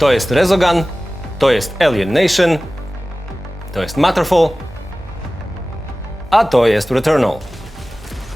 To jest Rezogun, to jest Alien Nation, to jest Matterfall, a to jest Returnal.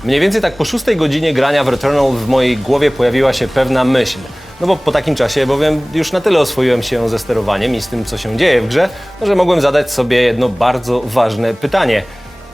Mniej więcej tak po szóstej godzinie grania w Returnal w mojej głowie pojawiła się pewna myśl. No bo po takim czasie, bowiem już na tyle oswoiłem się ze sterowaniem i z tym, co się dzieje w grze, no, że mogłem zadać sobie jedno bardzo ważne pytanie.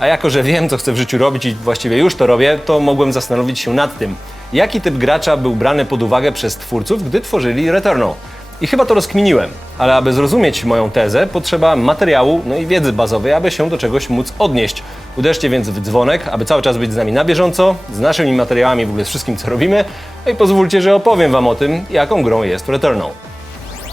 A jako, że wiem, co chcę w życiu robić i właściwie już to robię, to mogłem zastanowić się nad tym, jaki typ gracza był brany pod uwagę przez twórców, gdy tworzyli Returnal. I chyba to rozkminiłem, ale aby zrozumieć moją tezę, potrzeba materiału, no i wiedzy bazowej, aby się do czegoś móc odnieść. Uderzcie więc w dzwonek, aby cały czas być z nami na bieżąco, z naszymi materiałami, w ogóle z wszystkim, co robimy. No i pozwólcie, że opowiem Wam o tym, jaką grą jest Returnal.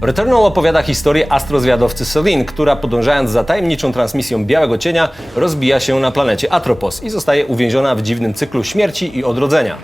Returnal opowiada historię astrozwiadowcy Selene, która podążając za tajemniczą transmisją Białego Cienia rozbija się na planecie Atropos i zostaje uwięziona w dziwnym cyklu śmierci i odrodzenia.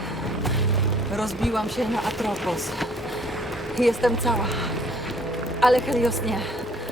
Rozbiłam się na Atropos. Jestem cała. Ale Helios nie.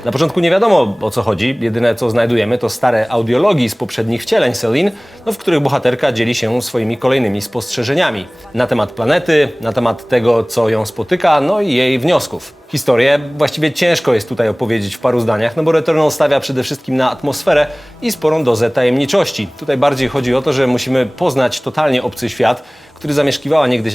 Na początku nie wiadomo o co chodzi, jedyne co znajdujemy to stare audiologii z poprzednich wcieleń Celine, no, w których bohaterka dzieli się swoimi kolejnymi spostrzeżeniami na temat planety, na temat tego co ją spotyka, no i jej wniosków. Historię właściwie ciężko jest tutaj opowiedzieć w paru zdaniach, no bo Returnal stawia przede wszystkim na atmosferę i sporą dozę tajemniczości. Tutaj bardziej chodzi o to, że musimy poznać totalnie obcy świat, który zamieszkiwała niegdyś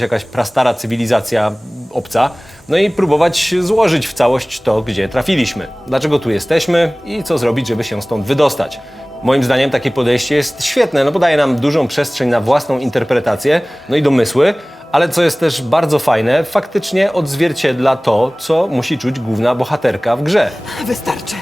jakaś prastara cywilizacja obca, no i próbować złożyć w całość to, gdzie trafiliśmy. Dlaczego tu jesteśmy i co zrobić, żeby się stąd wydostać. Moim zdaniem takie podejście jest świetne, no bo daje nam dużą przestrzeń na własną interpretację, no i domysły, ale co jest też bardzo fajne, faktycznie odzwierciedla to, co musi czuć główna bohaterka w grze. Wystarczy.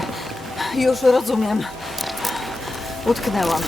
Już rozumiem. Utknęłam.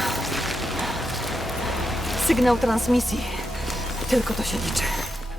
Sygnał transmisji. Tylko to się liczy.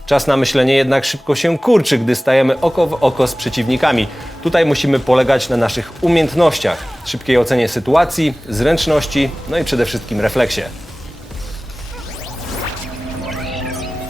Czas na myślenie jednak szybko się kurczy, gdy stajemy oko w oko z przeciwnikami. Tutaj musimy polegać na naszych umiejętnościach, szybkiej ocenie sytuacji, zręczności, no i przede wszystkim refleksie.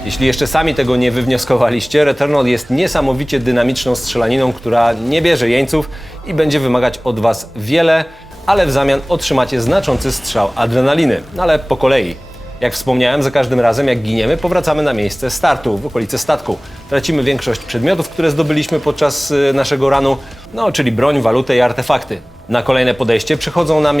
Jeśli jeszcze sami tego nie wywnioskowaliście, Returnal jest niesamowicie dynamiczną strzelaniną, która nie bierze jeńców i będzie wymagać od Was wiele, ale w zamian otrzymacie znaczący strzał adrenaliny, no ale po kolei. Jak wspomniałem, za każdym razem jak giniemy, powracamy na miejsce startu, w okolice statku. Tracimy większość przedmiotów, które zdobyliśmy podczas y, naszego ranu, no czyli broń, walutę i artefakty. Na kolejne podejście przychodzą nam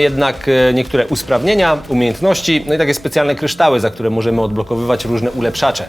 jednak y, niektóre usprawnienia, umiejętności, no i takie specjalne kryształy, za które możemy odblokowywać różne ulepszacze.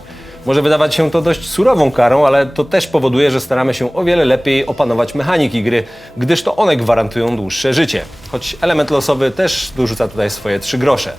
Może wydawać się to dość surową karą, ale to też powoduje, że staramy się o wiele lepiej opanować mechaniki gry, gdyż to one gwarantują dłuższe życie. Choć element losowy też dorzuca tutaj swoje trzy grosze.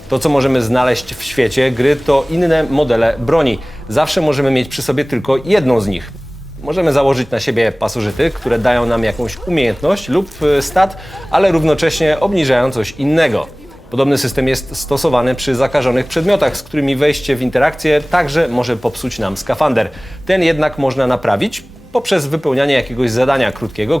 To, co możemy znaleźć w świecie gry, to inne modele broni. Zawsze możemy mieć przy sobie tylko jedną z nich. Możemy założyć na siebie pasożyty, które dają nam jakąś umiejętność lub y, stat, ale równocześnie obniżają coś innego. Podobny system jest stosowany przy zakażonych przedmiotach, z którymi wejście w interakcję także może popsuć nam skafander. Ten jednak można naprawić poprzez wypełnianie jakiegoś zadania krótkiego,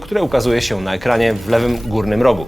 które ukazuje się na ekranie w lewym górnym rogu.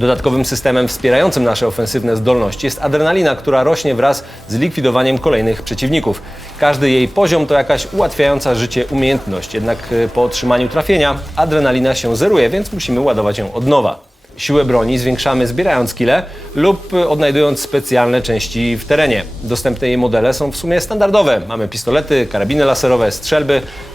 Dodatkowym systemem wspierającym nasze ofensywne zdolności jest adrenalina, która rośnie wraz z likwidowaniem kolejnych przeciwników. Każdy jej poziom to jakaś ułatwiająca życie umiejętność, jednak y, po otrzymaniu trafienia adrenalina się zeruje, więc musimy ładować ją od nowa. Siłę broni zwiększamy zbierając kile lub y, odnajdując specjalne części w terenie. Dostępne jej modele są w sumie standardowe. Mamy pistolety, karabiny laserowe, strzelby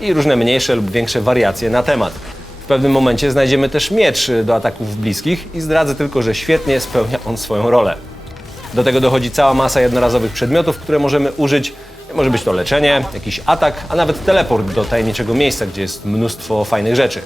i różne mniejsze lub większe wariacje na temat. W pewnym momencie znajdziemy też miecz y, do ataków bliskich i zdradzę tylko, że świetnie spełnia on swoją rolę. Do tego dochodzi cała masa jednorazowych przedmiotów, które możemy użyć. Może być to leczenie, jakiś atak, a nawet teleport do tajemniczego miejsca, gdzie jest mnóstwo fajnych rzeczy.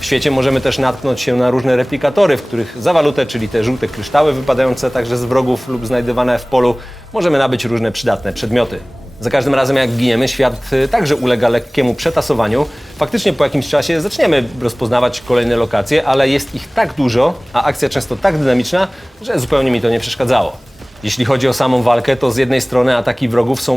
W świecie możemy też natknąć się na różne replikatory, w których za walutę, czyli te żółte kryształy wypadające także z wrogów lub znajdywane w polu, możemy nabyć różne przydatne przedmioty. Za każdym razem jak giniemy, świat y, także ulega lekkiemu przetasowaniu. Faktycznie po jakimś czasie zaczniemy rozpoznawać kolejne lokacje, ale jest ich tak dużo, a akcja często tak dynamiczna, że zupełnie mi to nie przeszkadzało. Jeśli chodzi o samą walkę, to z jednej strony ataki wrogów są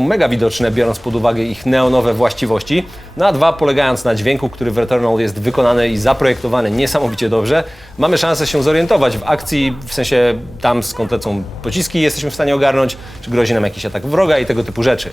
mega widoczne, biorąc pod uwagę ich neonowe właściwości, no a dwa, polegając na dźwięku, który w Returnal jest wykonany i zaprojektowany niesamowicie dobrze, mamy szansę się zorientować w akcji, w sensie tam skąd lecą pociski jesteśmy w stanie ogarnąć, czy grozi nam jakiś atak wroga i tego typu rzeczy.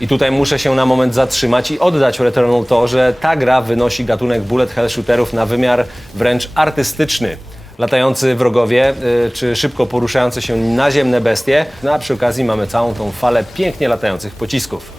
I tutaj muszę się na moment zatrzymać i oddać Returnal to, że ta gra wynosi gatunek bullet hell shooterów na wymiar wręcz artystyczny. Latający wrogowie, y, czy szybko poruszające się naziemne bestie. No a przy okazji mamy całą tą falę pięknie latających pocisków.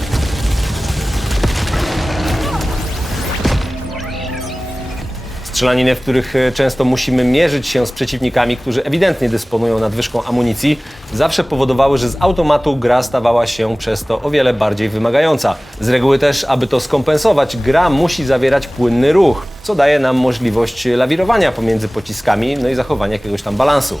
Strzelaniny, w których e, często musimy mierzyć się z przeciwnikami, którzy ewidentnie dysponują nadwyżką amunicji, zawsze powodowały, że z automatu gra stawała się przez to o wiele bardziej wymagająca. Z reguły też, aby to skompensować, gra musi zawierać płynny ruch, co daje nam możliwość lawirowania pomiędzy pociskami, no i zachowania jakiegoś tam balansu.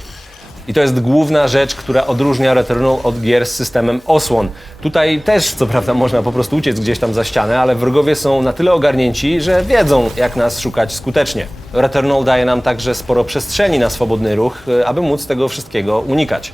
I to jest główna rzecz, która odróżnia Returnal od gier z systemem osłon. Tutaj też, co prawda, można po prostu uciec gdzieś tam za ścianę, ale wrogowie są na tyle ogarnięci, że wiedzą, jak nas szukać skutecznie. Returnal daje nam także sporo przestrzeni na swobodny ruch, y, aby móc tego wszystkiego unikać.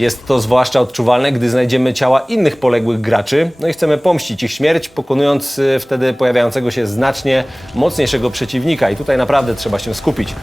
Jest to zwłaszcza odczuwalne, gdy znajdziemy ciała innych poległych graczy, no i chcemy pomścić ich śmierć, pokonując y, wtedy pojawiającego się znacznie mocniejszego przeciwnika. I tutaj naprawdę trzeba się skupić.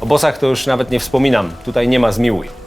O bossach to już nawet nie wspominam, tutaj nie ma zmiłuj.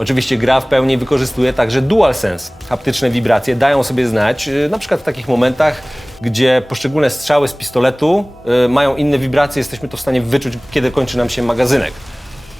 Oczywiście gra w pełni wykorzystuje także DualSense. Haptyczne wibracje dają sobie znać, yy, na przykład w takich momentach, gdzie poszczególne strzały z pistoletu yy, mają inne wibracje, jesteśmy to w stanie wyczuć, kiedy kończy nam się magazynek.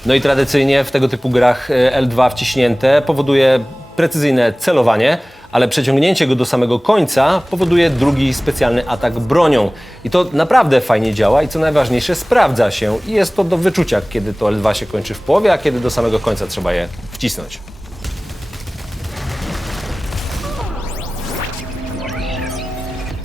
No i tradycyjnie w tego typu grach yy, L2 wciśnięte powoduje precyzyjne celowanie, ale przeciągnięcie go do samego końca powoduje drugi specjalny atak bronią. I to naprawdę fajnie działa i co najważniejsze sprawdza się i jest to do wyczucia, kiedy to L2 się kończy w połowie, a kiedy do samego końca trzeba je wcisnąć.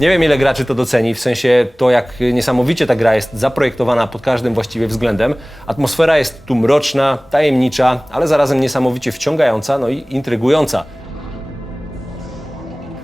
Nie wiem, ile graczy to doceni, w sensie to, jak niesamowicie ta gra jest zaprojektowana pod każdym właściwie względem. Atmosfera jest tu mroczna, tajemnicza, ale zarazem niesamowicie wciągająca, no i intrygująca.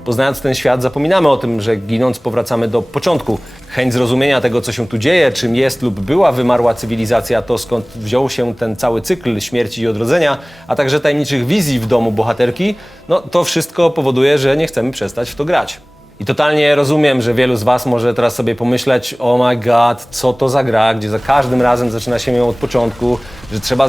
Poznając ten świat, zapominamy o tym, że ginąc powracamy do początku. Chęć zrozumienia tego, co się tu dzieje, czym jest lub była wymarła cywilizacja, to skąd wziął się ten cały cykl śmierci i odrodzenia, a także tajemniczych wizji w domu bohaterki, no to wszystko powoduje, że nie chcemy przestać w to grać. I totalnie rozumiem, że wielu z Was może teraz sobie pomyśleć, oh my god, co to za gra, gdzie za każdym razem zaczyna się ją od początku, że trzeba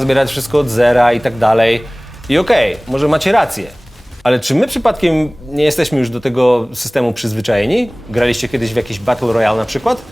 zbierać wszystko od zera i tak dalej. I okej, może macie rację. Ale czy my przypadkiem nie jesteśmy już do tego systemu przyzwyczajeni? Graliście kiedyś w jakiś Battle Royale na przykład?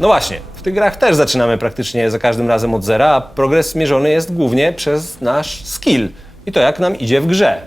No właśnie, w tych grach też zaczynamy praktycznie za każdym razem od zera, a progres mierzony jest głównie przez nasz skill i to jak nam idzie w grze.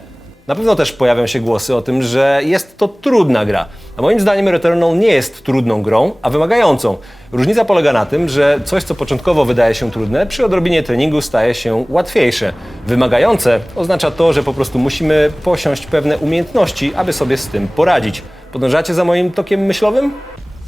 Na pewno też pojawią się głosy o tym, że jest to trudna gra. A moim zdaniem Returnal nie jest trudną grą, a wymagającą. Różnica polega na tym, że coś, co początkowo wydaje się trudne, przy odrobinie treningu staje się łatwiejsze. Wymagające oznacza to, że po prostu musimy posiąść pewne umiejętności, aby sobie z tym poradzić. Podążacie za moim tokiem myślowym?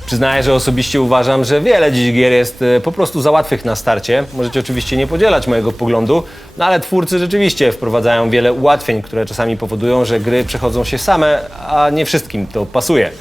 Przyznaję, że osobiście uważam, że wiele dziś gier jest e, po prostu za łatwych na starcie. Możecie oczywiście nie podzielać mojego poglądu, no ale twórcy rzeczywiście wprowadzają wiele ułatwień, które czasami powodują, że gry przechodzą się same, a nie wszystkim to pasuje.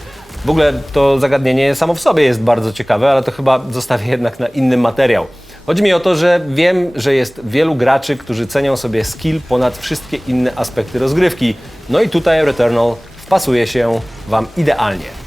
W ogóle to zagadnienie samo w sobie jest bardzo ciekawe, ale to chyba zostawię jednak na inny materiał. Chodzi mi o to, że wiem, że jest wielu graczy, którzy cenią sobie skill ponad wszystkie inne aspekty rozgrywki. No i tutaj Returnal wpasuje się Wam idealnie.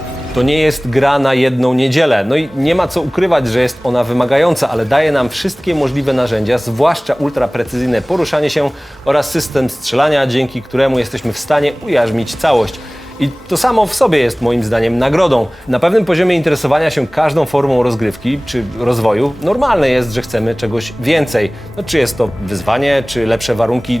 To nie jest gra na jedną niedzielę. No i nie ma co ukrywać, że jest ona wymagająca, ale daje nam wszystkie możliwe narzędzia, zwłaszcza ultraprecyzyjne poruszanie się oraz system strzelania, dzięki któremu jesteśmy w stanie ujarzmić całość. I to samo w sobie jest moim zdaniem nagrodą. Na pewnym poziomie interesowania się każdą formą rozgrywki czy rozwoju normalne jest, że chcemy czegoś więcej. No, czy jest to wyzwanie, czy lepsze warunki,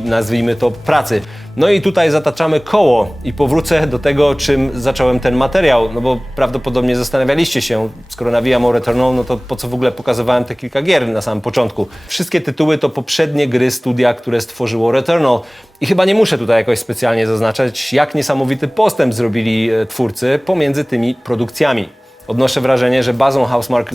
nazwijmy to pracy. No i tutaj zataczamy koło i powrócę do tego, czym zacząłem ten materiał, no bo prawdopodobnie zastanawialiście się, skoro nawijam o Returnal, no to po co w ogóle pokazywałem te kilka gier na samym początku. Wszystkie tytuły to poprzednie gry studia, które stworzyło Returnal. I chyba nie muszę tutaj jakoś specjalnie zaznaczać, jak niesamowity postęp zrobili e, twórcy pomiędzy tymi produkcjami. Odnoszę wrażenie, że bazą Housemark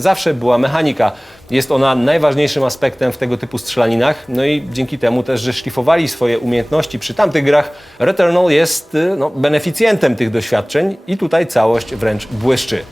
zawsze była mechanika. Jest ona najważniejszym aspektem w tego typu strzelaninach, no i dzięki temu też, że szlifowali swoje umiejętności przy tamtych grach, Returnal jest y, no, beneficjentem tych doświadczeń i tutaj całość wręcz błyszczy.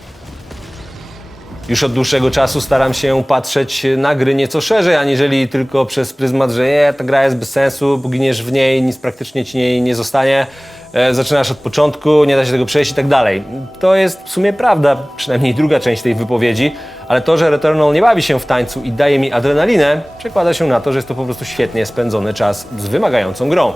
Już od dłuższego czasu staram się patrzeć na gry nieco szerzej, aniżeli tylko przez pryzmat, że je, ta gra jest bez sensu, poginiesz w niej, nic praktycznie ci niej nie zostanie, e, zaczynasz od początku, nie da się tego przejść i tak dalej. To jest w sumie prawda, przynajmniej druga część tej wypowiedzi, ale to, że Returnal nie bawi się w tańcu i daje mi adrenalinę, przekłada się na to, że jest to po prostu świetnie spędzony czas z wymagającą grą.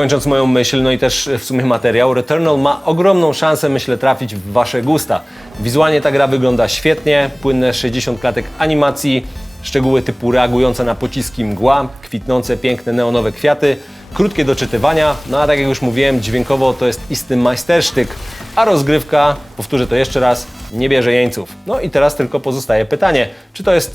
Kończąc moją myśl, no i też w sumie materiał, Returnal ma ogromną szansę, myślę, trafić w Wasze gusta. Wizualnie ta gra wygląda świetnie, płynne 60 klatek animacji, szczegóły typu reagująca na pociski mgła, kwitnące piękne neonowe kwiaty, krótkie doczytywania, no a tak jak już mówiłem, dźwiękowo to jest istny majstersztyk, a rozgrywka, powtórzę to jeszcze raz, nie bierze jeńców. No i teraz tylko pozostaje pytanie, czy to jest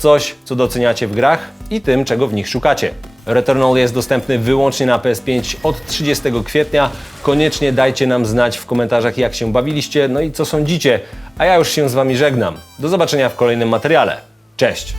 coś, co doceniacie w grach i tym, czego w nich szukacie. Returnal jest dostępny wyłącznie na PS5 od 30 kwietnia. Koniecznie dajcie nam znać w komentarzach, jak się bawiliście, no i co sądzicie. A ja już się z Wami żegnam. Do zobaczenia w kolejnym materiale. Cześć!